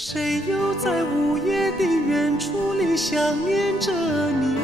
谁又在午夜的远处里想念着你？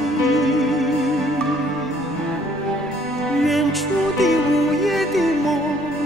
远处的午夜的梦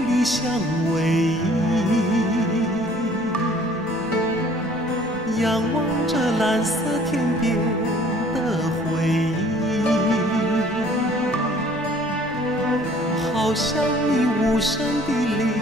里相偎依，仰望着蓝色天边的回忆，好像你无声的离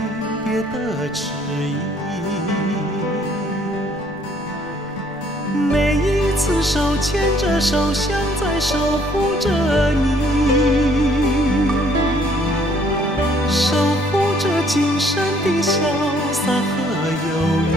别的迟疑。次手牵着手，像在守护着你，守护着今生的潇洒和忧郁。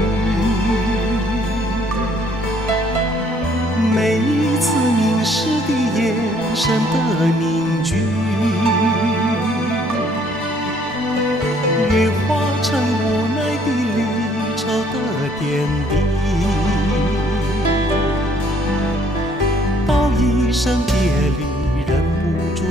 每一次凝视的眼神的凝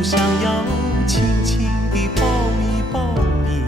想要轻轻地抱一抱你。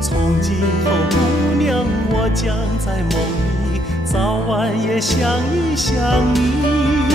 从今后，姑娘，我将在梦里，早晚也想一想你。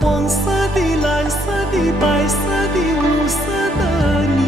黄色的、蓝色的、白色的、五色的你，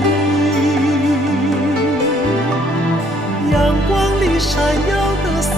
阳光里闪耀的色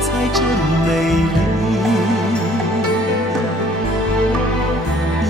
彩真美丽。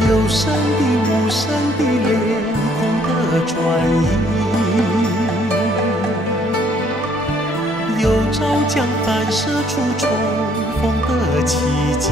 有声的、无声的、脸孔的转移，有朝将反射出重逢的奇迹。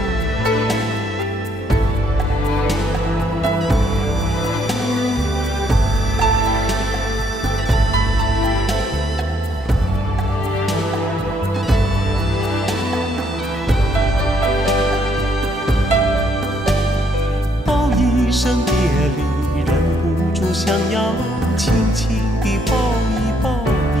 想要轻轻地抱一抱你。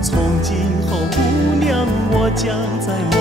从今后，姑娘，我将在梦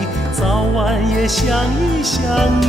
里，早晚也想一想你。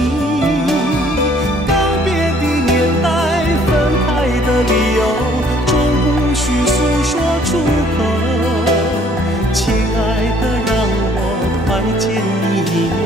告别的年代，分开的理由，终不需诉说出口。亲爱的，让我快见你一面，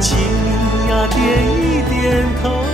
请你呀点一点头。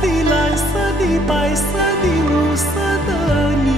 的、蓝色的、白色的、无色的你，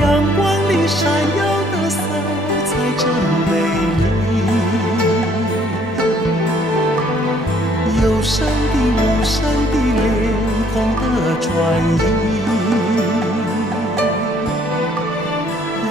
阳光里闪耀的色彩真美丽。有声的、无声的、脸孔的转移，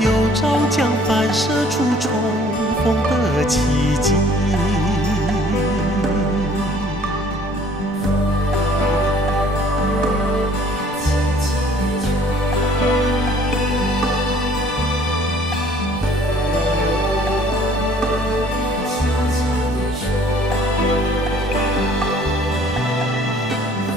有朝将反射出重逢的奇迹。